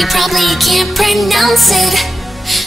You probably can't pronounce it.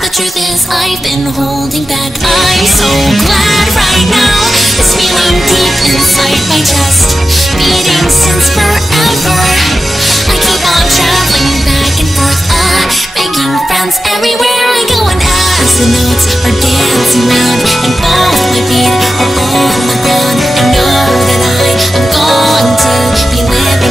The truth is I've been holding back. I'm so glad right now. This feeling deep inside my chest. Beating since forever. I keep on traveling back and forth. I'm uh, making friends everywhere I go And as the notes are dancing.